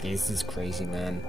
This is Crazy Man,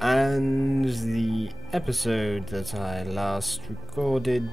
and the episode that I last recorded,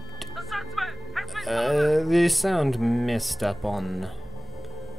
uh, the sound messed up on,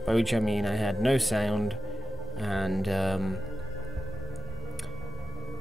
by which I mean I had no sound, and um,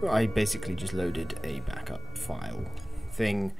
I basically just loaded a backup file thing,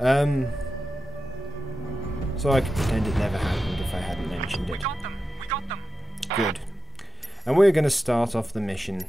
um, so I could pretend it never happened if I hadn't mentioned it. We got them. We got them. Good. And we're going to start off the mission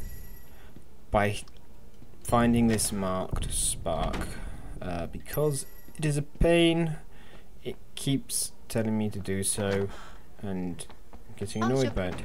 by finding this marked spark. Uh, because it is a pain, it keeps telling me to do so, and I'm getting annoyed by it.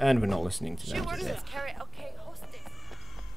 And we're not listening to them today. karaoke hostess.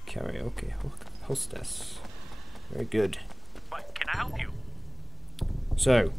Karaoke ho hostess. Very good. What can I help you? So,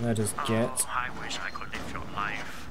let us get Oh, I wish I could live your life.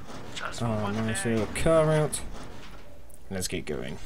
Our nice little car out. Let's get going.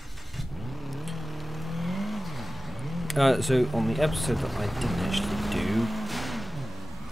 Uh, so on the episode that I didn't actually do,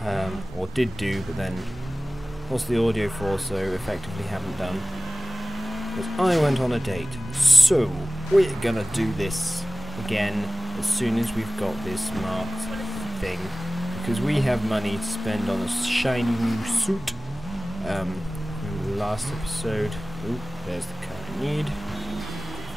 um, or did do, but then lost the audio for, so effectively haven't done, was I went on a date. So we're gonna do this again as soon as we've got this marked thing, because we have money to spend on a shiny new suit. Um, in the last episode, oop, there's the car I need.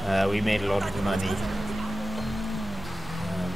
Uh, we made a lot of money. Um,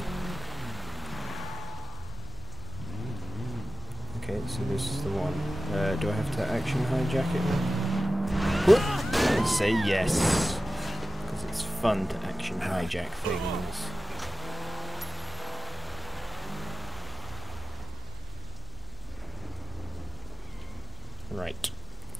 okay, so this is the one. Uh, do I have to action hijack it? Whoop! Say yes, because it's fun to action hijack things. Right.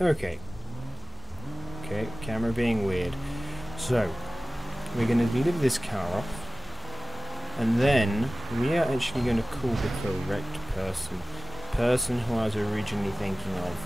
Okay. Okay, camera being weird. So, we're going to leave this car off. And then, we are actually going to call the correct person. Person who I was originally thinking of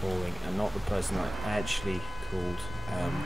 calling, and not the person I actually called. Um,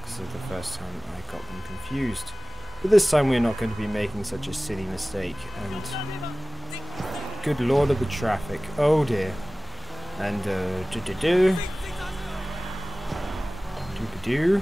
because of the first time I got them confused. But this time we're not going to be making such a silly mistake. And, good lord of the traffic. Oh dear. And, uh, do do do. Do-ba-do.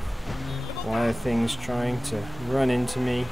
Why are things trying to run into me?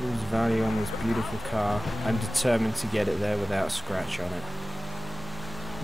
Lose value on this beautiful car. I'm determined to get it there without a scratch on it.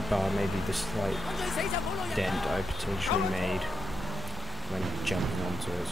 Bar maybe the slight dent I potentially made when jumping onto it.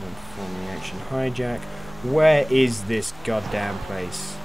When performing the action hijack. Where is this goddamn place?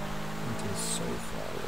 It is so far away.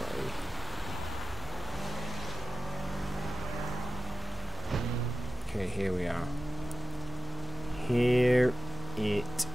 Okay, here we are. Here it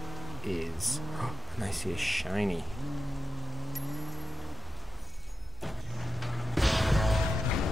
is. And I see a shiny.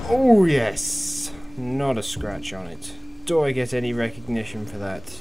Oh, yes! Not a scratch on it. Do I get any recognition for that?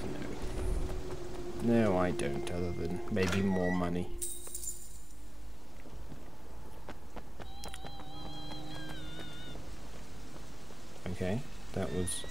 No. No, I don't, other than maybe more money. Okay, that was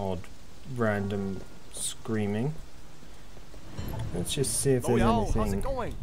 odd, random screaming. Let's just see if there's Loyal, how's anything. going?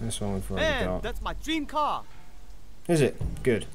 This one we've already Man, got. that's my dream car. Is it? Good.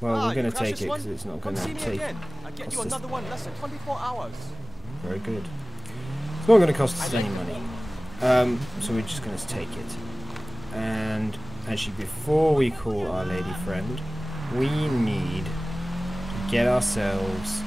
Well, ah, we're going to take it because it's not going to take. again. I get you another one less than 24 hours. Very good. It's not going to cost us any money. Um, so we're just going to take it. And actually, before we call our lady friend, we need get ourselves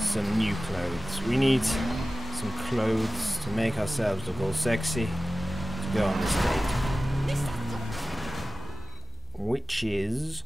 some new clothes. We need some clothes to make ourselves look all sexy to go on this date. Which is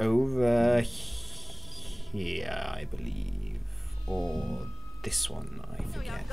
over here, I believe. Or this one, I forget.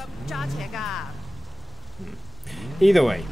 Hmm. Either way,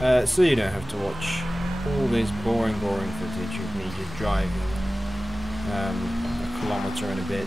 uh, so you don't have to watch all this boring, boring footage of me just driving um, a kilometre and a bit.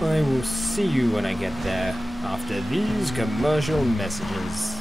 I will see you when I get there after these commercial messages.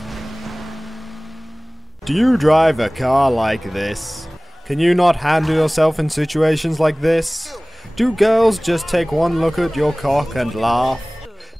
Do you drive a car like this? Can you not handle yourself in situations like this? Do girls just take one look at your cock and laugh?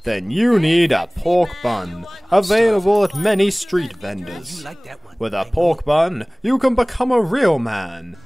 Then you need a pork bun, available at many street vendors. Like that one. With a pork bun, you can become a real man.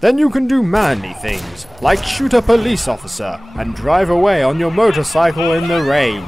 Then you can do manly things, like shoot a police officer and drive away on your motorcycle in the rain.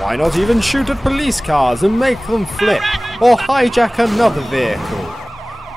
Why not even shoot at police cars and make them flip, or hijack another vehicle?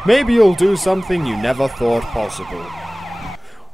Maybe you'll do something you never thought possible.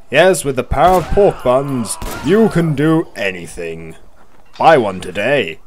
Yes, with the power of pork buns, you can do anything. Buy one today.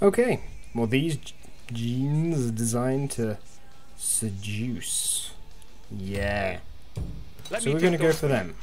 Okay, well these jeans are designed to seduce. Yeah. Let So we're gonna go for for you. them.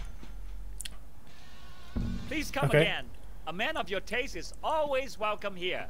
Please come Okay. again. A man of your taste is always welcome here.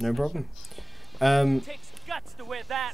No problem. Um, Takes guts to wear that.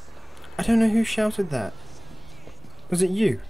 I don't know who shouted that. Was it you?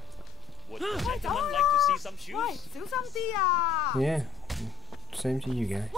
Yeah. Same to you guys.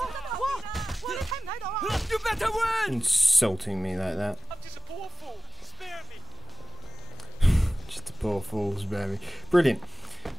You better win! Insulting me like that. Just a poor fool. Spare me. just a poor fool. Spare me. Brilliant.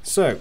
So.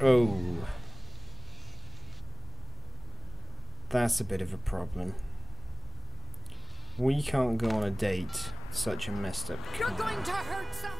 Oh. That's a bit of a problem. We can't go on a date. Such a messed up. You're going to hurt somebody.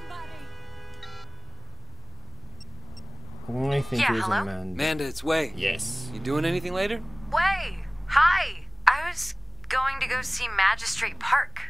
I think Yeah, it was hello? Amanda. Amanda, it's Wei. Yes. You doing anything later? Wei, hi. I was going to go see Magistrate Park.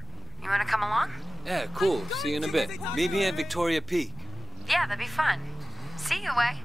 You want to come along? Yeah, cool. See you in a bit. Meet me at Victoria Peak. Yeah, that'd be fun. See you, Wei.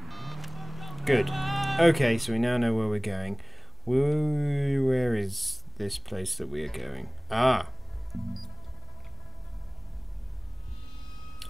Good. Okay, so we now know where we're going. Where, where is this place that we are going? Ah.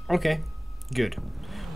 Okay, good.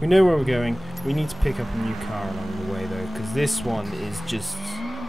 We know where we're going. We need to pick up a new car along the way, though, because this one is just.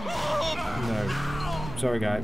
No. Sorry, guy.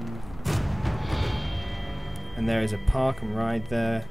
And there is a park and ride there.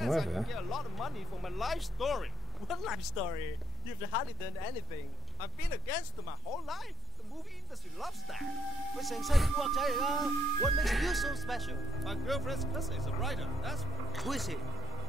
I However- can get a lot of money for my life story. What life story? You've hardly done anything. I've been against my whole life movie industry loves that. Uh, what makes you so special? My girlfriend's cousin is a writer, that's what. Who is he?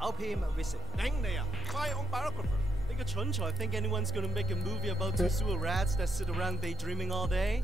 I'll pay him a visit. Dang there, my own biographer. Think a chuncho, I think anyone's gonna make a movie about two sewer rats that sit around daydreaming all day.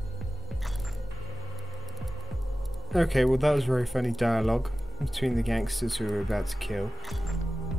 Okay, well that was very funny dialogue between the gangsters who were about to kill.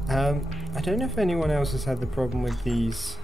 Um, I don't know if anyone else has had the problem with these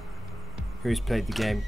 who's played the game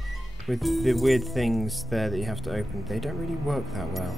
with the weird things there that you have to open. They don't really work that well.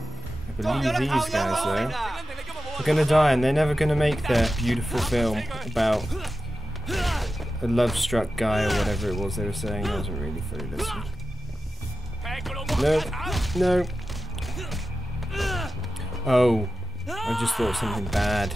I believe these guys though are gonna die and they're never gonna make their beautiful film about a love-struck guy or whatever it was they were saying. I wasn't really fully listening. No, no. Oh, I just thought something bad.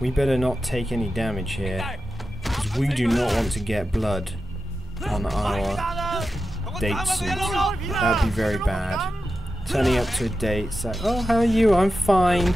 We better not take any damage here, because we do not want to get blood on our date suit. That'd be very bad. Turning up to a date, it's like, oh, how are you? I'm fine.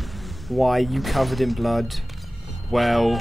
Why, you covered in blood? Well,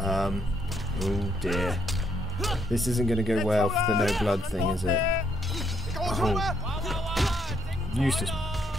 um, oh dear. This isn't going to go well for the no blood thing, is it? Oh, useless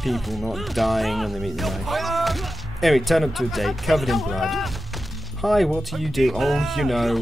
people not dying when they meet the knife. Anyway, turn up to a date, covered in blood. Hi, what do you do? Oh, you know,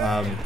um,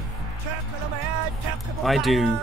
I do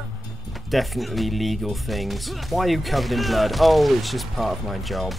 definitely legal things. Why are you covered in blood? Oh, it's just part of my job.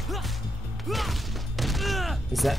Is that...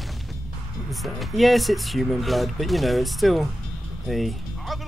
Is that... Yes, it's human blood, but you know, it's still a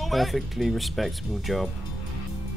perfectly respectable job.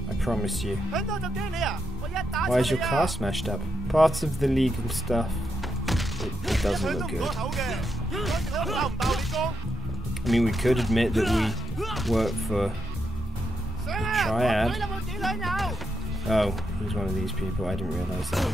I promise you. Why is your car smashed up? Part of the legal stuff. It, it doesn't look good. I mean, we could admit that we work for Triad. Oh, he's one of these people. I didn't realise that.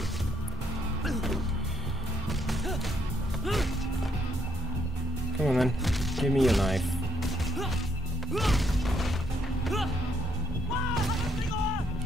Come on then. Give me your knife.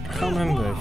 I can't remember.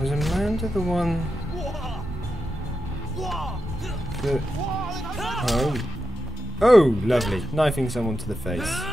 Was Amanda the one that... Oh. Oh, lovely. Knifing someone to the face.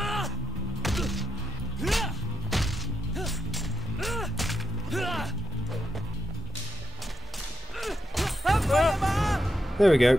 There we go.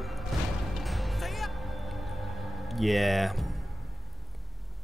Yeah.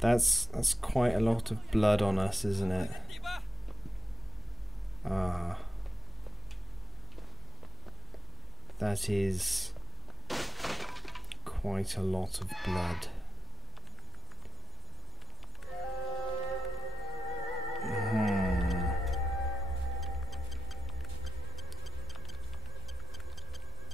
That's that's quite a lot of blood on us, isn't it? Ah. That is quite a lot of blood. Hmm.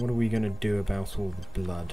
What are we going to do about all the blood?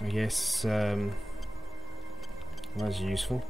I guess um, that's useful.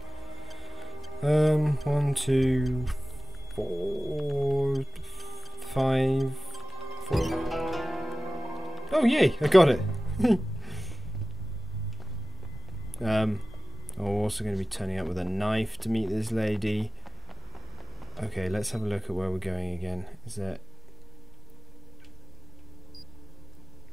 Um, one, two, four, five, four. Oh yay! I got it. um, I'm also going to be turning up with a knife to meet this lady. Okay, let's have a look at where we're going again. Is that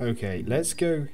Okay, let's go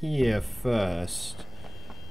here first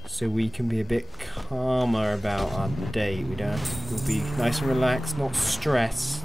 so we can be a bit calmer about our date. We don't we'll be nice and relaxed, not stressed.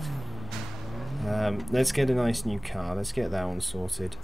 Um, let's get a nice new car. Let's get that one sorted.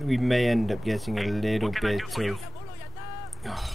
We may end up getting a little bit of oh,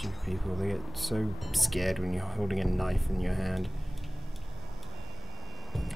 stupid people. They get so scared when you're holding a knife in your hand.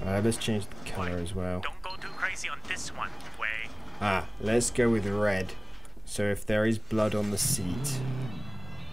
Uh, let's change the color as well. Don't go too crazy on this one, Wei. Ah, let's go with red. So if there is blood on the seat,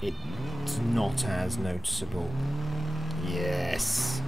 it's not as noticeable. Yes.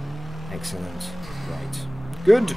Excellent. Right. Good.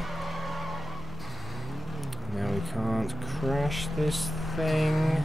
Now we can't crash this thing.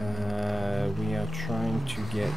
Uh, we are trying to get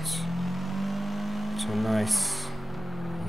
to a nice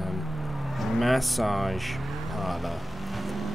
um, massage parlor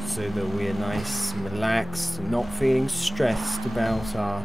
so that we're nice and relaxed and not feeling stressed about our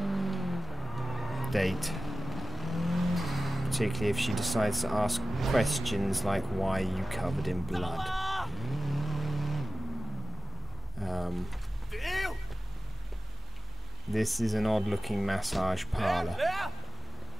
date. Particularly if she decides to ask questions like why are you covered in blood. Um, this is an odd looking massage parlor.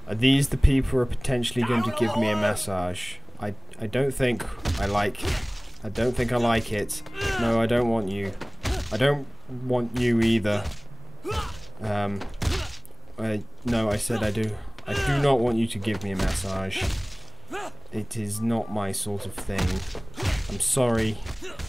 Are these the people who are potentially going to give me a massage? I, I don't think I like I don't think I like it. No, I don't want you. I don't want you either. Um, I, no, I said I do. I do not want you to give me a massage. It is not my sort of thing. I'm sorry.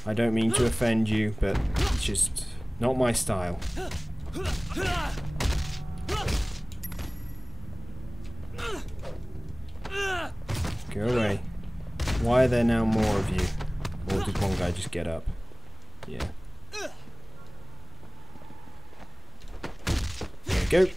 I don't mean to offend you, but it's just not my style. Go away. Why are there now more of you? Or did one guy just get up? Yeah. There we go.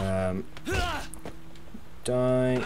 Um, die.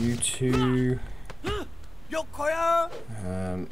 You two. Um,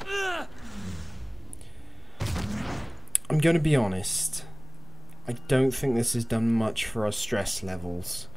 I'm going to be honest. I don't think this has done much for our stress levels.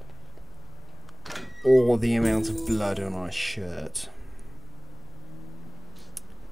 Or the amount of blood on our shirt.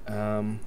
Um,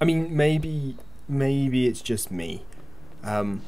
I mean, maybe, maybe it's just me. Um,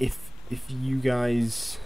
if if you guys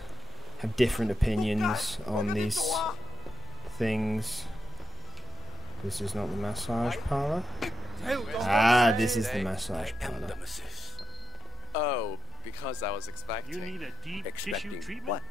have different opinions on these things, this is not the massage parlor. Ah, this is the massage parlor. Because I was expecting. You need a deep expecting tissue treatment? What?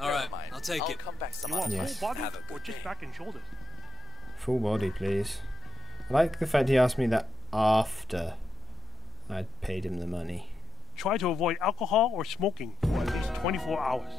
All Never right, mind. I'll take I'll it. come back some You want Yes. full body or just day. back and shoulders? Full body, please. I like the fact he asked me that after I'd paid him the money. Try to avoid alcohol or smoking for at least 24 hours.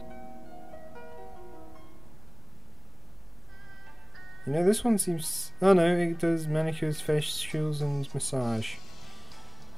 You know, this one seems... Oh no, it does manicures, facials and massage.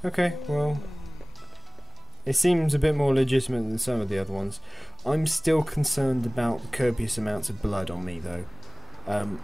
Okay, well... It seems a bit more legitimate than some of the other ones. I'm still concerned about the copious amounts of blood on me, though. Um,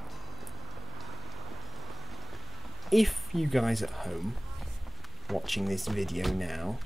if you guys at home, watching this video now,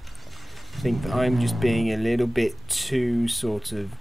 think that I'm just being a little bit too sort of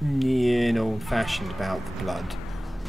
near and old-fashioned about the blood,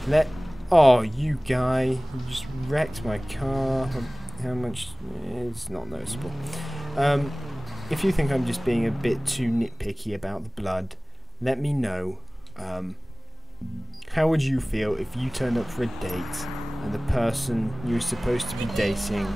let oh you guy you just wrecked my car how much it's not noticeable um if you think i'm just being a bit too nitpicky about the blood let me know um How would you feel if you turned up for a date and the person you were supposed to be dating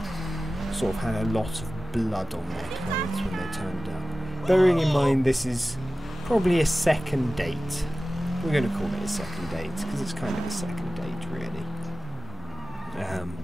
sort of had a lot of blood on their clothes when they turned up? Bearing in mind this is probably a second date. We're going to call it a second date because it's kind of a second date, really. Um,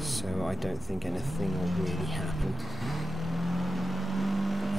so I don't think anything will really happen.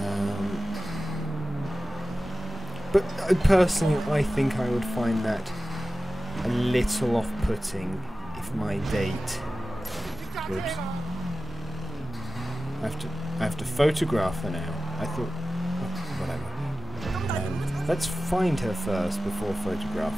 Um, but uh, personally, I think I would find that a little off-putting if my date would. I have to. I have to photograph her now. I thought. oh, Whatever. Um, let's find her first before photograph.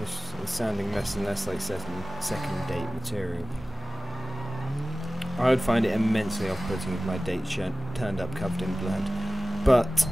This is sounding less and less like second, second date material. I would find it immensely off-putting if my date sh- turned up covered in blood. But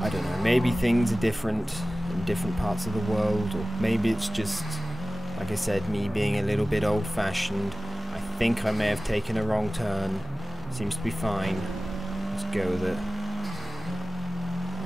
I don't know. Maybe things are different in different parts of the world, or maybe it's just, like I said, me being a little bit old-fashioned. I think I may have taken a wrong turn. Seems to be fine. Let's go with it.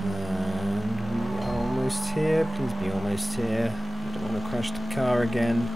And we are almost here. Please be almost here. I don't want to crash the car again.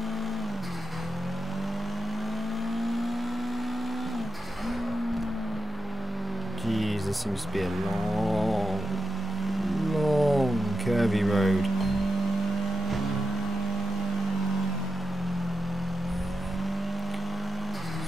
Jeez, this seems to be a long, long curvy road.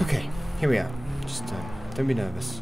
Okay, here we are. Just uh, don't be nervous.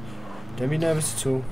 Don't be nervous at all.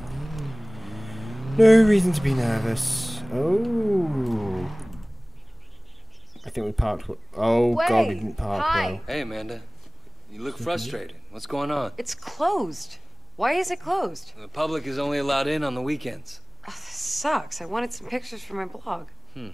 No reason to be nervous. Oh. I think we parked. w- Oh god, we didn't park hi. well. Hey, Amanda. You look frustrated. What's going on? It's closed. Why is it closed? The public is only allowed in on the weekends. Oh, this sucks. I wanted some pictures for my blog. Hmm.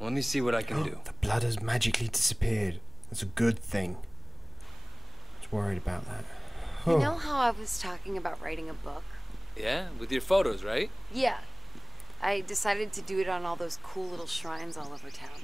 Let me see what I can do. The blood has magically disappeared. That's a good thing. I was worried about that. You Oh. know how I was talking about writing a book? Yeah, with your photos, right? Yeah. I decided to do it on all those cool little shrines all over town.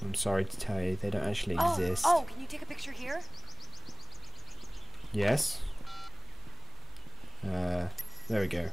I'm sorry to tell you, they don't actually Oh, exist. oh, can you take a picture here? Yes. Uh, there we go. Do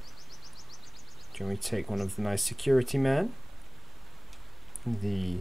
you want me to take one of the nice security man? The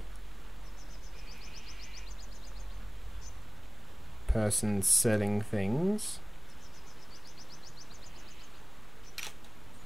person selling things.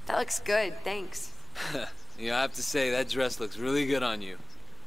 That looks good, thanks. You know, I have to say, that dress looks really good on you.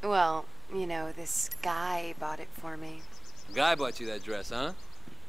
Well, you know, this guy bought it for me. Guy bought you that dress, huh?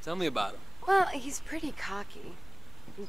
Tell me about him. Well, he's pretty cocky.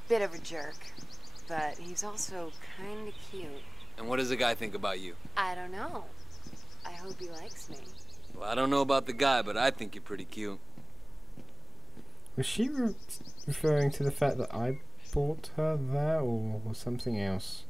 Bit of a jerk. But he's also kinda cute. And what does the guy think about you? I don't know. I hope he likes me. Well, I don't know about the guy, but I think you're pretty cute. Was she re- referring to the fact that I bought her that, or, or something else?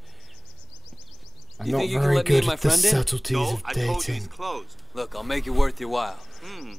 I'm You not think you can very let good my at the in? subtleties No, of I told you dating. it's closed. Look, I'll make it worth your while. Hmm.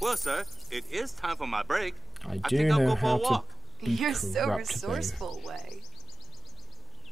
Well, sir, it is time for my break. I I do think I'll know go for how a to walk. be You're so corrupt, though. resourceful, Wei.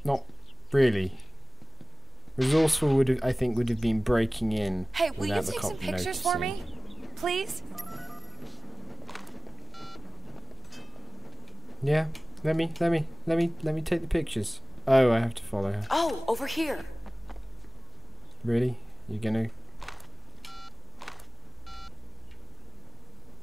Not really. Resourceful would have, I think, would have been breaking in. Hey, will you take some pictures for me? Please? Yeah, let me, let me, let me, let me take the pictures. Oh, I have to follow her. Oh, over here. Really? You're gonna?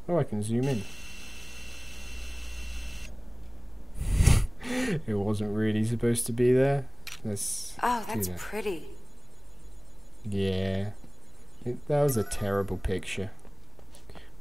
Oh, I can zoom in. It wasn't really supposed to be there. Let's. Oh, that's that. pretty. Yeah. It, that was a terrible picture.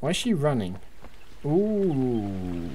Why is she running? Ooh.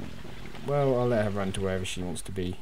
Well, I'll let her run to wherever she wants to be.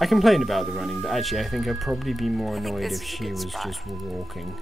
I complained about the running, but actually I think I'd probably be more annoyed if she was spot. just walking.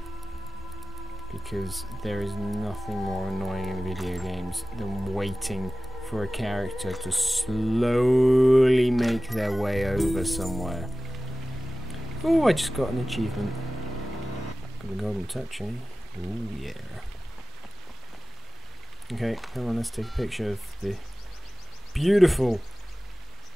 Because there is nothing more annoying in video games than waiting for a character to slowly make their way over somewhere. Oh, I just got an achievement. Got the golden touch, eh? Ooh, yeah. Okay, come on, let's take a picture of the beautiful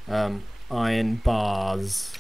um, iron bars.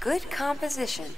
Good composition.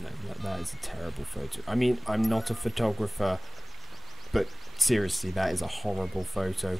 No, that, that is a terrible photo. I mean, I'm not a photographer, but seriously, that is a horrible photo.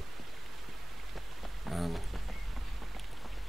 Um,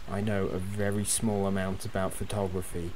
I know a very small amount about photography,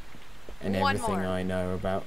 and One everything more. I know about.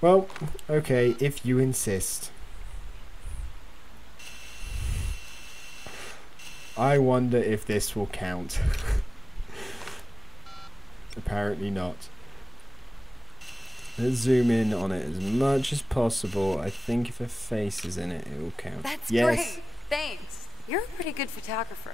Well, okay, if you insist. I wonder if this will count. Apparently not. Let's zoom in on it as much as possible. I think if a face is in it, it will count. That's yes. great. Thanks. You're a pretty good photographer.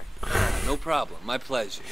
No problem. My pleasure.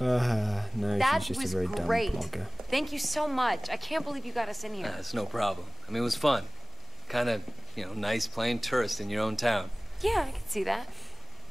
Uh, no, That she's just was a very great. dumb blogger. Thank you so much. I can't believe you got us in here. That's no problem. I mean, it was fun. Kind of, you know, nice playing tourist in your own town. Yeah, I can see that.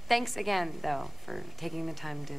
Thanks again, though, for taking the time to,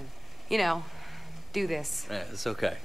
you know, do this. Yeah, it's okay.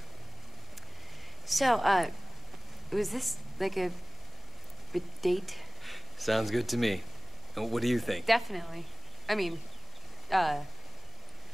So, uh, was this like a, a date? Sounds good to me. What do you think? Definitely. I mean, uh,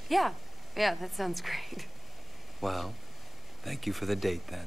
yeah, yeah, that sounds great. Well, thank you for the date then.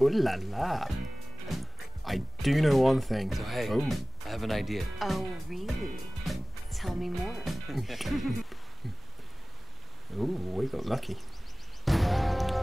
Ooh la la. I do know one thing. So, hey. Oh. I have an idea. Oh, really? Tell me more. Ooh, we got lucky.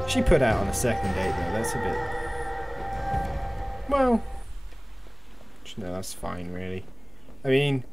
She put out on a second date though, that's a bit... Well... No, that's fine really. I mean...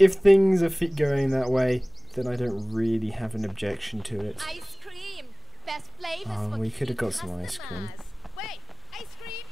If things are fit going that way, then I don't really have an objection to it. Ice cream. Best flavors Oh, for we coulda key got some ice cream. customers. Wait, ice cream.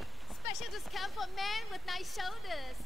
Special discount for men with nice shoulders.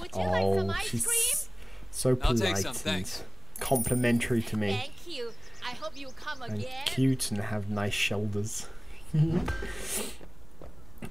Would you like some Oh, ice she's cream? so I'll polite take some, and thanks. complimentary to me. Thank you. I hope you come and again. cute and have nice shoulders.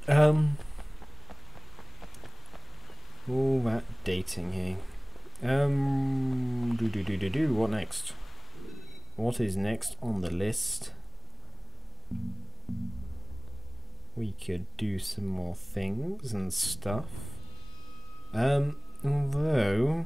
um, all that dating here. Um, do do do do do. What next? What is next on the list? We could do some more things and stuff. Um, although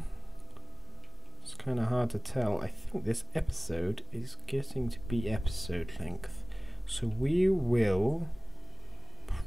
it's kind of hard to tell. I think this episode is getting to be episode length. So we will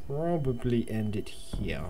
probably end it here.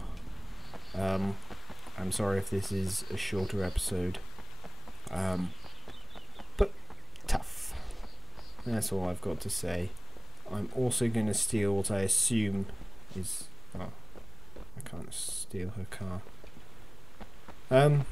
Um, I'm sorry if this is a shorter episode. Um, but tough. That's all I've got to say. I'm also going to steal what I assume is. Oh, I can't steal her car. Um,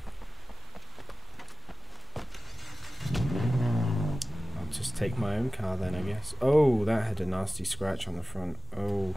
I'll just take my own car then, I guess. Oh, that had a nasty scratch on the front. Oh.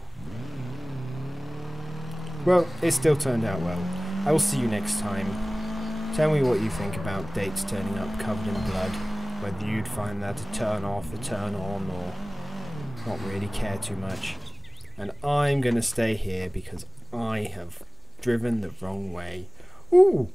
Well, it still turned out well. I will see you next time. Tell me what you think about dates turning up covered in blood. Whether you'd find that a turn off, a turn on, or not really care too much. And I'm gonna stay here because I have driven the wrong way. Ooh!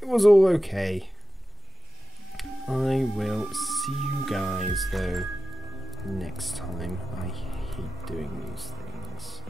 It was all okay. I will see you guys though next time. I hate doing these things.